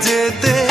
did this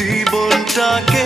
জীবনটাকে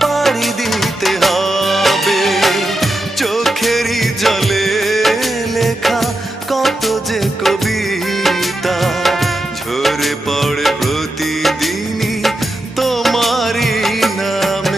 পাড়ি দিতে হবে। চোখেরই জলে লেখা কত যে কবিতা ঝরে পড়ে প্রতি